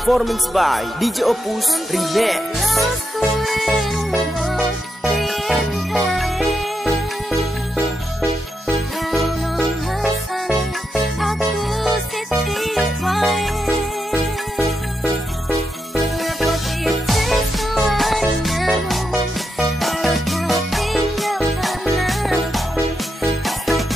Performance by DJ Opus Remix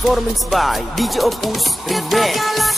Performance by DJ Opus Remix